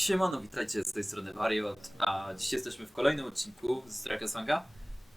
Siemano, witajcie z tej strony Wariot, a dziś jesteśmy w kolejnym odcinku z Drakesanga.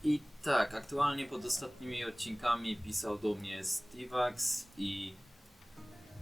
I tak, aktualnie pod ostatnimi odcinkami pisał do mnie Stevax i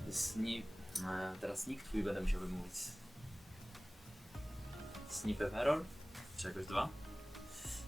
Snip... E, teraz nikt twój będę musiał wymówić. Snipep Error? Czy jakoś dwa?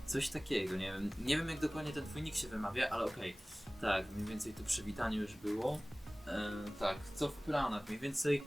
Coś takiego, nie wiem. Nie wiem jak dokładnie ten twój nick się wymawia, ale okej. Tak, mniej więcej tu przywitanie już było. E, tak, co w planach? Mniej więcej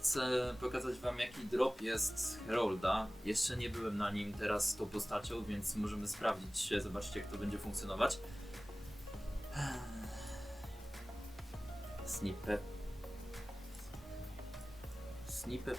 chcę pokazać wam jaki drop jest Herolda. Jeszcze nie byłem na nim teraz tą postacią, więc możemy sprawdzić się, zobaczcie jak to będzie funkcjonować. Snippet.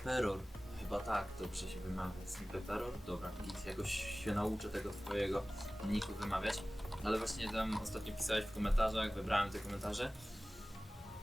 Error. Chyba tak, dobrze się wymawia. Snippet error? Dobra, git, jakoś się nauczę tego twojego niku wymawiać. Ale właśnie tam ostatnio pisałeś w komentarzach, wybrałem te komentarze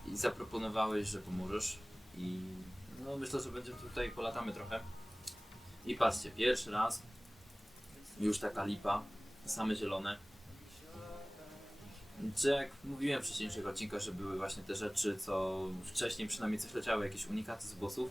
i zaproponowałeś, że pomożesz. I no myślę, że będziemy tutaj polatamy trochę. I patrzcie, pierwszy raz już taka lipa, same zielone. Czy jak mówiłem w wcześniejszych odcinkach, że były właśnie te rzeczy, co wcześniej przynajmniej coś leciały, jakieś unikaty z bossów.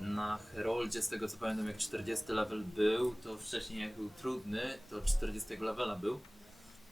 Na Heroldzie, z tego co pamiętam, jak 40 level był, to wcześniej jak był trudny, to 40 levela był.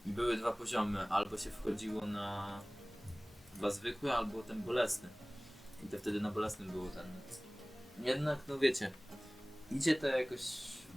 I były dwa poziomy, albo się wchodziło na chyba zwykły, albo ten bolesny. I to wtedy na bolesnym było ten. Jednak, no wiecie, idzie to jakoś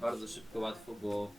bardzo szybko, łatwo, bo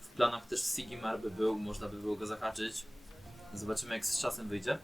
w planach też Sigimar by był, można by było go zahaczyć. Zobaczymy jak z czasem wyjdzie.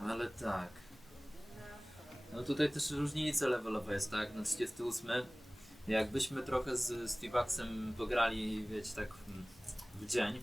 Ale tak. No tutaj też różnice levelowe jest, tak? Na 38. Jakbyśmy trochę z Stevaxem pograli, wiecie, tak w dzień,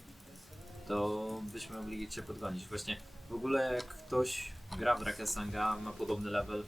to byśmy mogli cię podgonić. Właśnie w ogóle jak ktoś gra w Drakesanga, ma podobny level,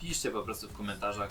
piszcie po prostu w komentarzach.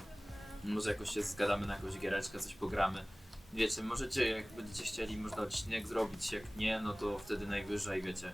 Może jakoś się zgadamy na jakąś giereczkę, coś pogramy. Wiecie, możecie, jak będziecie chcieli, można odcinek zrobić, jak nie, no to wtedy najwyżej, wiecie,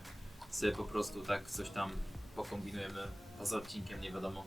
sobie po prostu tak coś tam pokombinujemy poza odcinkiem, nie wiadomo.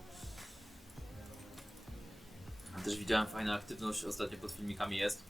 A też widziałem fajna aktywność ostatnio pod filmikami jest.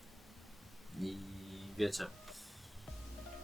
I wiecie,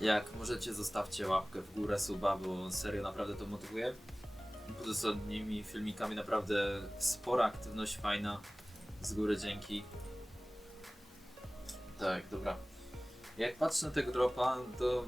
jak możecie zostawcie łapkę w górę, suba, bo serio naprawdę to motywuje. Pod ostatnimi filmikami naprawdę spora aktywność, fajna. Z góry dzięki. Tak, dobra. Jak patrzę na tego dropa, to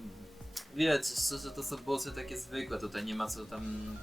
wiecie, szczerze to są bossy takie zwykłe, tutaj nie ma co tam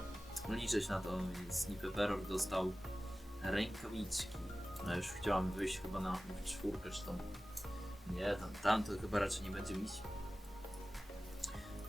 liczyć na to. Snippet Error dostał rękawiczki. No już chciałam wyjść chyba na czwórkę czy tam. Nie, tam, tam to chyba raczej nie będzie iść.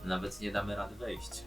Nawet nie damy rady wejść.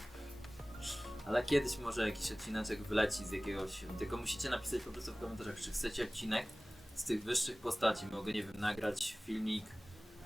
Ale kiedyś może jakiś odcineczek wyleci z jakiegoś. Tylko musicie napisać po prostu w komentarzach, czy chcecie odcinek z tych wyższych postaci. Mogę, nie wiem, nagrać filmik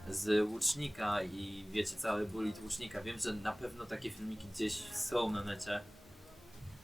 z łucznika i wiecie, cały bullet łucznika. Wiem, że na pewno takie filmiki gdzieś są na necie.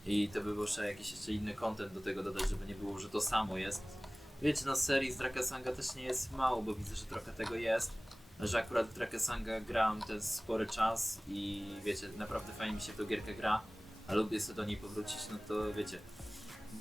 I to by było jeszcze jakiś jeszcze inny content do tego dodać, żeby nie było, że to samo jest. Wiecie, no serii z Drakasanga też nie jest mało, bo widzę, że trochę tego jest że akurat w Drakesanga grałem ten spory czas i wiecie, naprawdę fajnie mi się w tą gierkę gra, a lubię sobie do niej powrócić, no to wiecie,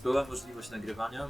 była możliwość nagrywania,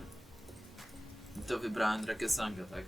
to wybrałem Drakesanga, tak.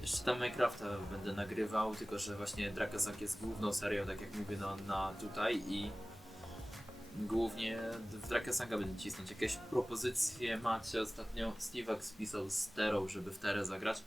Jeszcze tam Minecrafta będę nagrywał, tylko że właśnie Drakesang jest główną serią, tak jak mówię, no, na tutaj i głównie w Drakesanga będę cisnąć. Jakieś propozycje macie? Ostatnio Stevex pisał z Terą, żeby w Terę zagrać.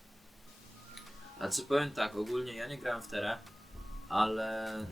Znaczy powiem tak, ogólnie ja nie grałem w Terę, ale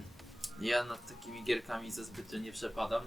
ja nad takimi gierkami za zbytnio nie przepadam.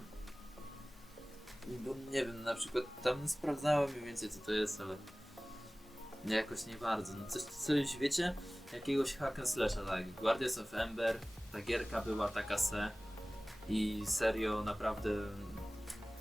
Bo nie wiem, na przykład tam sprawdzałem mniej więcej co to jest, ale jakoś nie bardzo. No coś, coś wiecie? Jakiegoś hack and slasha, tak. Guardians of Ember, ta gierka była taka se i serio naprawdę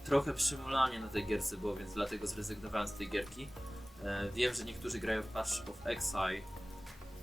trochę przymulanie na tej gierce było, więc dlatego zrezygnowałem z tej gierki. E, wiem, że niektórzy grają w Patch of Exile,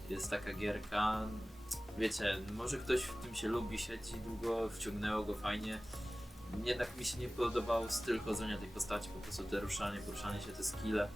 jest taka gierka. Wiecie, może ktoś w tym się lubi, siedzi długo, wciągnęło go fajnie. Jednak mi się nie podobał styl chodzenia tej postaci, po prostu te ruszanie, poruszanie się, te skille.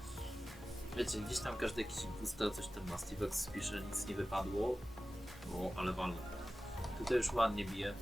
Wiecie, gdzieś tam każdy jakiś pusta, coś tam ma Stevex pisze, nic nie wypadło. O, ale walno. Tutaj już ładnie bije.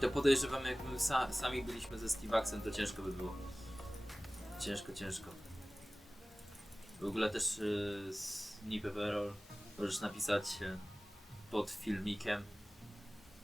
To podejrzewam, jakby sa sami byliśmy ze Stevaxem, to ciężko by było. Ciężko, ciężko. W ogóle też yy, z Nipeverol możesz napisać yy, pod filmikiem,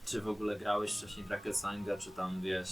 czy w ogóle grałeś wcześniej Drakesanga, czy tam wiesz,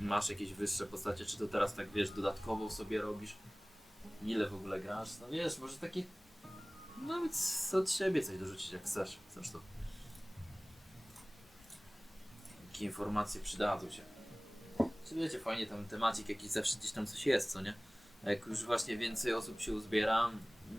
masz jakieś wyższe postacie, czy to teraz tak wiesz, dodatkowo sobie robisz? Ile w ogóle grasz? No wiesz, może takie nawet od siebie coś dorzucić jak chcesz. Zresztą. Jakie informacje przydadzą się. Czy wiecie, fajnie tam temacik jakiś zawsze gdzieś tam coś jest, co nie? A jak już właśnie więcej osób się uzbiera,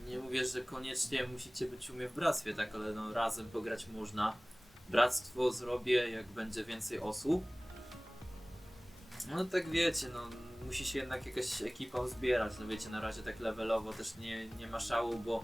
nie mówię, że koniecznie musicie być u mnie w bractwie, tak, ale no razem pograć można. Bractwo zrobię, jak będzie więcej osób. No tak wiecie, no musi się jednak jakaś ekipa uzbierać. No wiecie, na razie tak levelowo też nie, nie ma szału, bo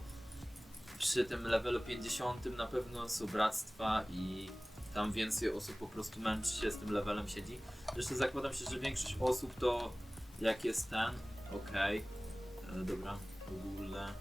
przy tym levelu 50 na pewno są bractwa i tam więcej osób po prostu męczy się z tym levelem siedzi. Zresztą zakładam się, że większość osób to jak jest ten, okej, E, dobra, ogólne,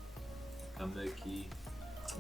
kamyki,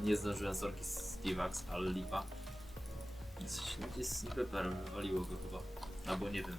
nie zdążyłem zorki z Divax, ale lipa. Jest, gdzieś Sniper wywaliło go chyba, albo nie wiem.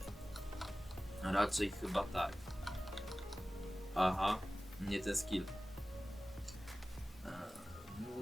Raczej chyba tak. Aha, nie ten skill. Eee,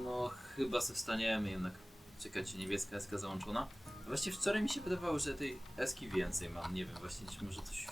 No, chyba se wstaniemy jednak. Czekajcie, niebieska eska załączona. Właśnie wczoraj mi się wydawało, że tej eski więcej mam. Nie wiem, właśnie może coś.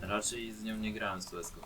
Raczej z nią nie grałem z tą eską.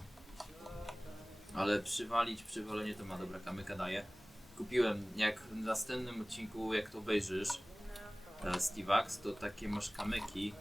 Ale przywalić, przywalenie to ma dobra kamyka daje. Kupiłem, jak w następnym odcinku, jak to obejrzysz, e, Steveax, to takie masz kamyki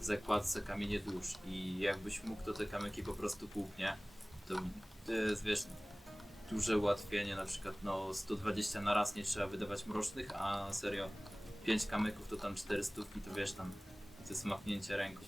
w zakładce kamienie dusz i jakbyś mógł to te kamyki po prostu kup, nie? To, to jest, wiesz, duże ułatwienie, na przykład no 120 na raz nie trzeba wydawać mrocznych, a serio 5 kamyków to tam 400 to wiesz tam to jest machnięcie ręką.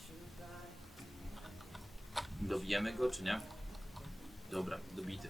Dobijemy go czy nie? Dobra, dobity.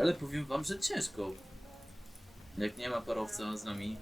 Ale powiem wam, że ciężko. Jak nie ma parowca z nami.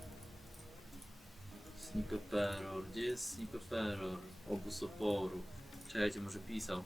Sniper Peror, gdzie jest Sniper Peror? Obóz oporu. Czekajcie, może pisał.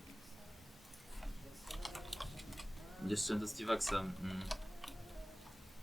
Jeszcze do Steveaxa. Mm.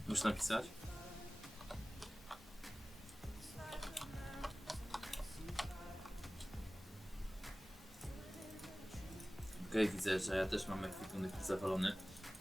Muszę napisać? Okej, widzę, że ja też mam ekwipunek zawalony.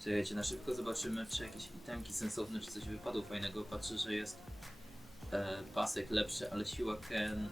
Czekajcie, na szybko zobaczymy, czy jakieś itemki sensowne, czy coś wypadło fajnego. Patrzę, że jest e, pasek lepszy, ale siła Ken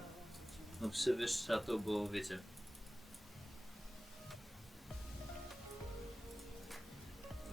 no przewyższa to, bo wiecie.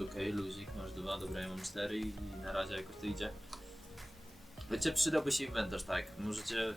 Okej, luzik, masz dwa, dobra, ja mam cztery i na razie jakoś to idzie. Wiecie, przydałby się inwentarz, tak. Możecie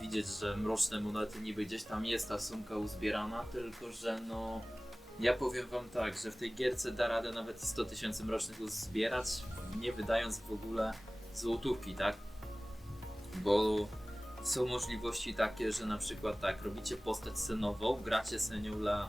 widzieć, że mroczne monety niby gdzieś tam jest ta sumka uzbierana, tylko że no... Ja powiem wam tak, że w tej gierce da radę nawet i 100 tysięcy mrocznych uzbierać, nie wydając w ogóle złotówki, tak? Bo są możliwości takie, że na przykład tak, robicie postać scenową, gracie z nią dla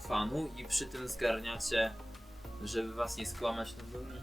fanu i przy tym zgarniacie, żeby was nie skłamać, no, no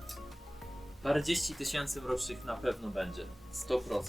parędzieści tysięcy mrocznych na pewno będzie, 100%.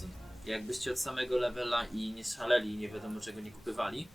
Jakbyście od samego levela i nie szaleli, nie wiadomo czego nie kupywali,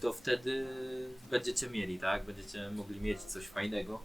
to wtedy będziecie mieli, tak? Będziecie mogli mieć coś fajnego.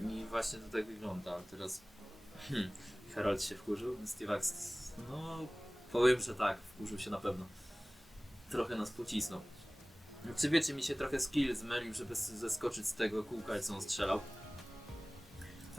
I właśnie to tak wygląda, teraz hmm, Harold się wkurzył, Steveax, no powiem, że tak, wkurzył się na pewno. Trochę nas pocisnął. Czy wiecie, mi się trochę skill zmylił, żeby zeskoczyć z tego kółka, co on strzelał.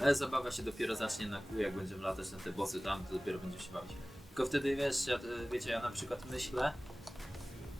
Ale zabawa się dopiero zacznie na kół, jak będziemy latać na te bossy tam, to dopiero będziemy się bawić. Tylko wtedy, wiesz, ja, e, wiecie, ja na przykład myślę,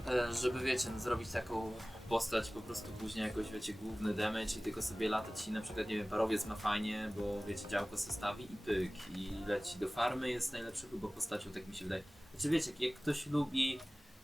e, żeby, wiecie, no, zrobić taką postać po prostu później jakoś, wiecie, główny damage i tylko sobie latać i na przykład, nie wiem, parowiec ma fajnie, bo, wiecie, działko se stawi i pyk i leci do farmy, jest najlepszą chyba postacią, tak mi się wydaje. Znaczy, wiecie, jak ktoś lubi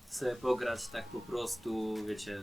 sobie pograć tak po prostu, wiecie,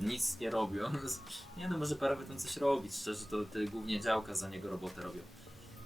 nic nie robią. Nie no, może parowy tam coś robić, szczerze to te głównie działka za niego robotę robią.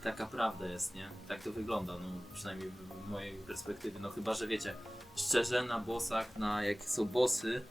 Taka prawda jest, nie? Tak to wygląda, no przynajmniej w mojej perspektywie. No chyba, że wiecie, szczerze na bossach, na jak są bossy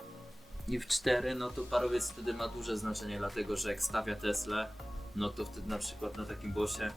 i w 4, no to parowiec wtedy ma duże znaczenie, dlatego że jak stawia Tesla, no to wtedy na przykład na takim bossie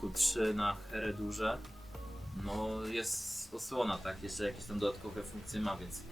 Q3 na Heredurze, no jest osłona, tak? Jeszcze jakieś tam dodatkowe funkcje ma, więc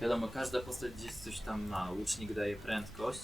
wiadomo, każda postać gdzieś coś tam ma. Łucznik daje prędkość.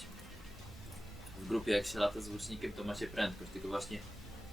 W grupie jak się lata z łucznikiem, to macie prędkość, tylko właśnie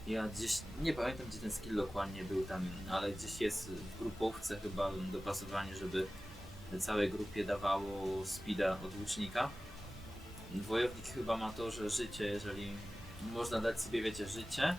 ja gdzieś, nie pamiętam gdzie ten skill dokładnie był tam, ale gdzieś jest w grupowce chyba dopasowanie, żeby całej grupie dawało speeda od łucznika. Wojownik chyba ma to, że życie, jeżeli można dać sobie, wiecie, życie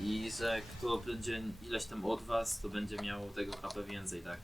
i że kto będzie ileś tam od was, to będzie miał tego HP więcej, tak?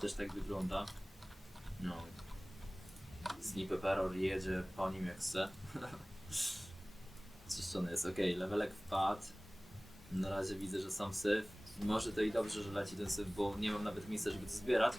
Też tak wygląda. No. Sleepy Peror jedzie po nim jak chce. Czyszczony jest, ok, levelek wpadł. Na razie widzę, że sam syf. Może to i dobrze, że leci ten syf, bo nie mam nawet miejsca, żeby to zbierać.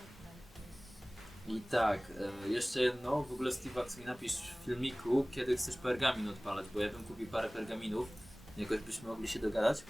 I tak, e, jeszcze jedno, w ogóle Steve'ax mi napisz w filmiku, kiedy chcesz pergamin odpalać, bo ja bym kupił parę pergaminów, jakoś byśmy mogli się dogadać.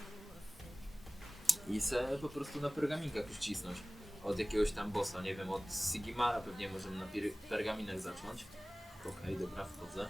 I se po prostu na pergaminkach już cisnąć. Od jakiegoś tam bossa, nie wiem, od Sigimara pewnie możemy na pir- pergaminach zacząć. Okej, dobra, wchodzę.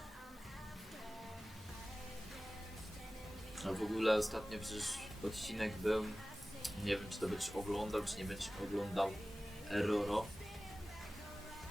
A w ogóle ostatnio przecież odcinek był, nie wiem czy to będziesz oglądał, czy nie będziesz oglądał Erroro.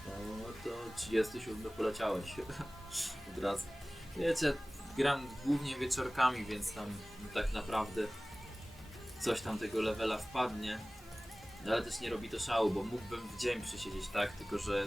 No to 37 poleciałeś od razu. Wiecie, gram głównie wieczorkami, więc tam tak naprawdę coś tam tego levela wpadnie. Ale też nie robi to szału, bo mógłbym w dzień przesiedzieć, tak? Tylko, że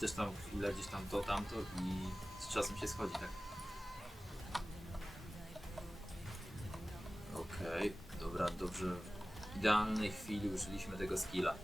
też tam chwilę gdzieś tam to, tamto i z czasem się schodzi, tak? Okej, dobra, dobrze. W idealnej chwili użyliśmy tego skilla.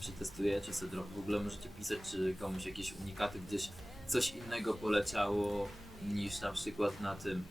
Przetestujecie sobie drop. W ogóle możecie pisać, czy komuś jakieś unikaty gdzieś coś innego poleciało niż na przykład na tym.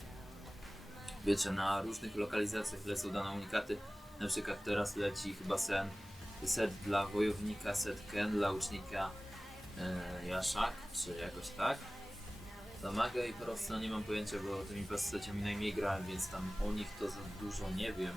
Wiecie, na różnych lokalizacjach lecą dane unikaty. Na przykład teraz leci chyba sen, set dla wojownika, set Ken dla ucznika e, Jaszak, czy jakoś tak. Zamaga i Perowca nie mam pojęcia, bo tymi postaciami najmniej grałem, więc tam o nich to za dużo nie wiem.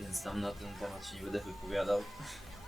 Więc tam na ten temat się nie będę wypowiadał.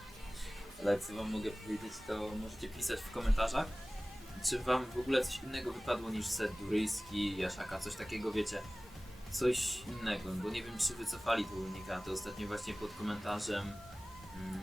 Ale co wam mogę powiedzieć, to możecie pisać w komentarzach, czy wam w ogóle coś innego wypadło niż set Duryjski, Jaszaka, coś takiego wiecie, coś innego, bo nie wiem czy wycofali to unikaty. Ostatnio właśnie pod komentarzem mm,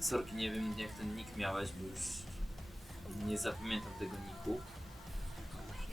Sorki, nie wiem jak ten nick miałeś, bo już nie zapamiętam tego niku.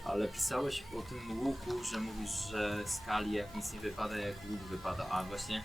Ale pisałeś o tym łuku, że mówisz, że skali jak nic nie wypada, jak łuk wypada. A właśnie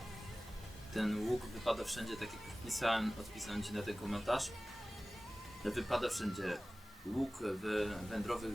ten łuk wypada wszędzie, tak jak pisałem, odpisałem Ci na ten komentarz. Wypada wszędzie łuk wędrowych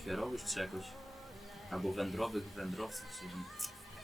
świerowych czy jakoś, albo wędrowych wędrowców, czyli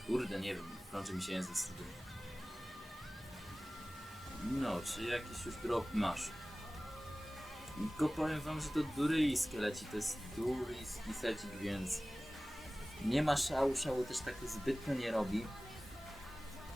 kurde, nie wiem, kończy mi się język tym. No, czy jakiś już drop masz? Tylko powiem wam, że to duryjskie leci, to jest duryjski secik, więc nie ma szału, szału też tak zbytnio nie robi.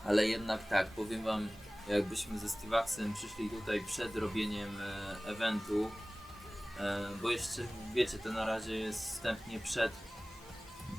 Ale jednak tak, powiem wam, jakbyśmy ze Stevaxem przyszli tutaj przed robieniem e, eventu, bo jeszcze wiecie, to na razie jest wstępnie przed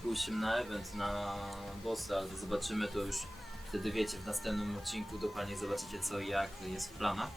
pójściem na event, na bossa, to zobaczymy to już wtedy wiecie, w następnym odcinku dokładnie zobaczycie co i jak jest w planach.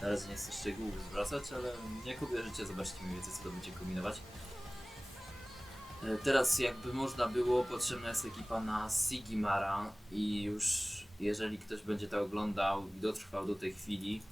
Na razie nie chcę szczegółów zwracać, ale jak obejrzycie, zobaczycie mniej więcej co to będzie kombinować. E, Teraz jakby można było, potrzebna jest ekipa na Sigimara i już jeżeli ktoś będzie to oglądał i dotrwał do tej chwili,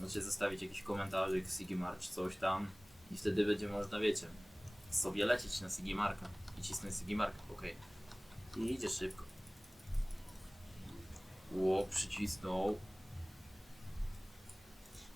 możecie zostawić jakiś komentarzyk Sigimar czy coś tam i wtedy będzie można, wiecie, sobie lecieć na Sigimarka i cisnąć Sigimarka, okej. I idzie szybko. Ło, przycisnął.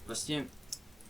Właśnie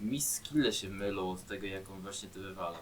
mi skille się mylą od tego, jaką właśnie to wywala.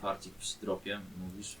Farcik przy dropie, mówisz.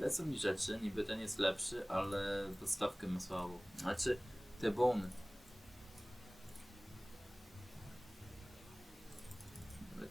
Lecą mi rzeczy, niby ten jest lepszy, ale podstawkę ma słabą. Znaczy, te bony.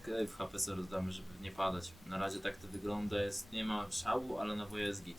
Okej, w HP sobie rozdamy, żeby nie padać. Na razie tak to wygląda, jest, nie ma szału, ale na woje jest git.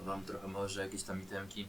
Wam trochę może jakieś tam itemki.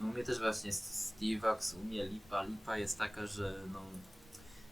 No u mnie też właśnie jest Steveax, u mnie lipa. Lipa jest taka, że no...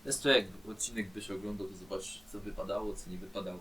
Jest to jak odcinek byś oglądał, to zobacz co wypadało, co nie wypadało.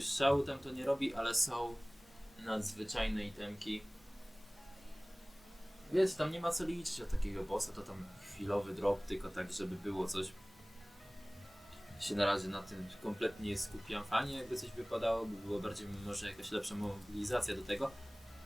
Szału tam to nie robi, ale są nadzwyczajne itemki. Wiesz, tam nie ma co liczyć od takiego bossa, to tam chwilowy drop, tylko tak, żeby było coś. Się na razie na tym kompletnie nie skupiam. Fajnie jakby coś wypadało, by było bardziej może jakaś lepsza mobilizacja do tego.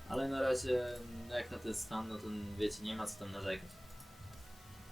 Ale na razie, no jak na ten stan, no to wiecie, nie ma co tam narzekać.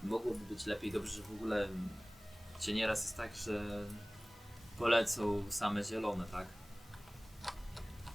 Mogłoby być lepiej, dobrze, że w ogóle cię nieraz jest tak, że polecą same zielone, tak?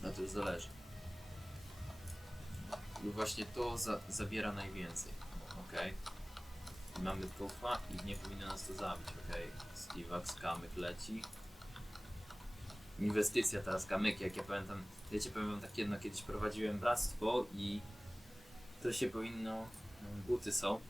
No to już zależy. I właśnie to za zabiera najwięcej. Okej. Mamy pufa i nie powinno nas to zabić, okej. Steve'ak, kamyk leci. Inwestycja teraz, kamyki, jak ja pamiętam. Wiecie, powiem tak jedno, kiedyś prowadziłem bractwo i to się powinno... mm, Buty są.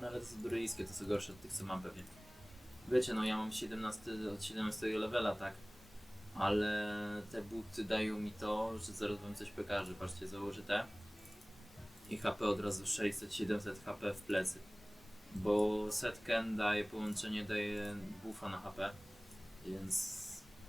No ale to są druidzkie, to są gorsze od tych, co mam pewnie. Wiecie, no ja mam 17, od 17 levela, tak? Ale te buty dają mi to, że zaraz wam coś pokażę. Patrzcie, założę te. I HP od razu 600-700 HP w plecy. Bo setken daje połączenie, daje buffa na HP. Więc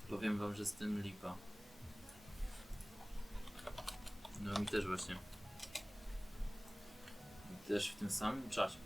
powiem wam, że z tym lipa. No mi też właśnie. Też w tym samym czasie.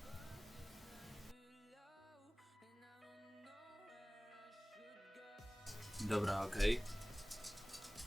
Dobra, okej.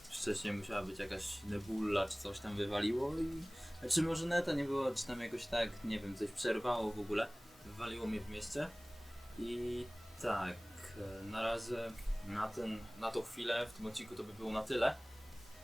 Wcześniej musiała być jakaś nebula, czy coś tam wywaliło i... Czy może neta nie było, czy tam jakoś tak, nie wiem, coś przerwało w ogóle. Wywaliło mnie w mieście. I tak, e, na razie na, ten, na tą chwilę w tym odcinku to by było na tyle.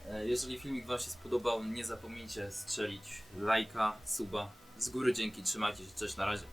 E, Jeżeli filmik Wam się spodobał, nie zapomnijcie strzelić lajka, suba. Z góry dzięki, trzymajcie się, cześć, na razie.